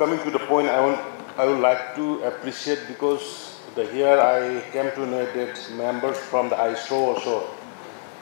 coming to the point, I, I would like to appreciate because the here I came to know that members from the ISRO also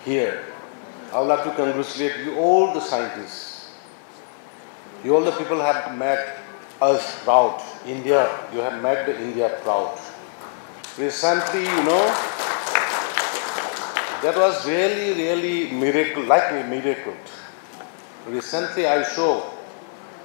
here. I would like to congratulate you all the scientists. You all the people have made us proud. India, you have made the India proud. Recently, you know, that was really, really miracle, like a miracle. Recently, I saw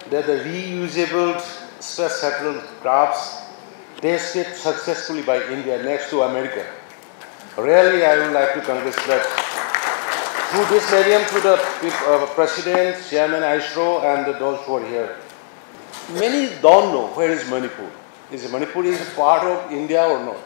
that the reusable space shuttle crafts tested successfully by India next to America. Really, I would like to congratulate through this medium to the uh, President, Chairman ISRO, and the those who are here. Many don't know where is Manipur. Is Manipur is part of India or not?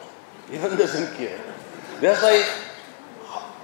Even doesn't care. That's why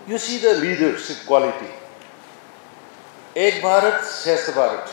you see the leadership quality. Ek Bharat, Shresth Bharat.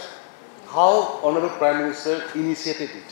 How Honorable Prime Minister initiated it.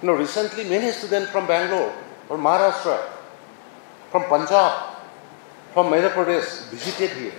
You know, recently many students from Bangalore, from Maharashtra, from Punjab, from Madhya Pradesh visited here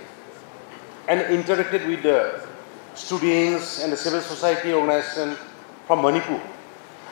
and interacted with the students and the civil society organization from Manipur.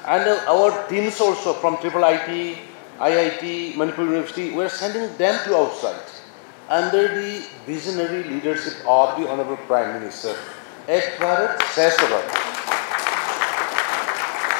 And our teams also from Triple IT, IIT, Manipur University, we are sending them to outside under the visionary leadership of the Honorable Prime Minister. Ek Bharat, Shresth Bharat.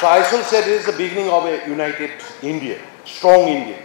So I shall say this is the beginning of a united India, strong India,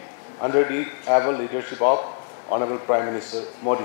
under the able leadership of Honorable Prime Minister Modi.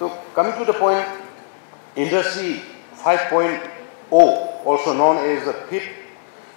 So coming to the point, Industry 5.0, also known as the fifth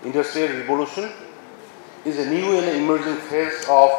industrial revolution, is a new and emerging phase of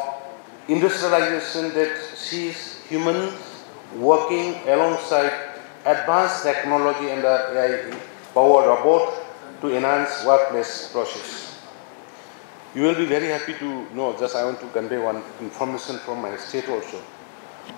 industrialization that sees humans working alongside advanced technology and AI-powered robot to enhance workplace process. You will be very happy to know, just I want to convey one information from my state also.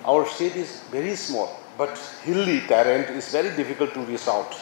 Our state is very small, but hilly terrain is very difficult to reach out,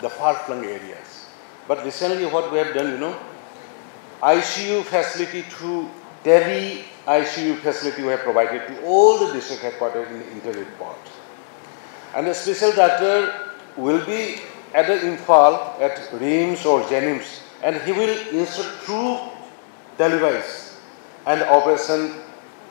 the far-flung areas. But recently what we have done, you know, ICU facility through Delhi ICU facility we have provided to all the district headquarters in the internet part. And a special doctor will be at the Imphal at RIMS or JNIMS and he will instruct through device and the operation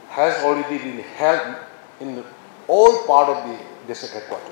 has already been held in all part of the district headquarters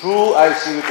through ICU.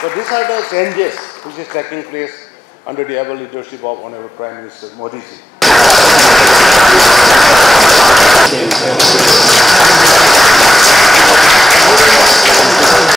So these are the changes which is taking place under the able leadership of Honorable Prime Minister Modi ji.